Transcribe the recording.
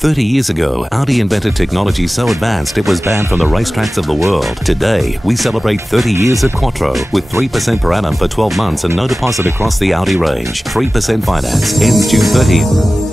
30 years ago, Audi invented technology so advanced it was banned from the racetracks of the world. Today, we celebrate 30 years of Quattro with 3% per annum for 12 months and no deposit across the Audi range. 3% finance ends June 30.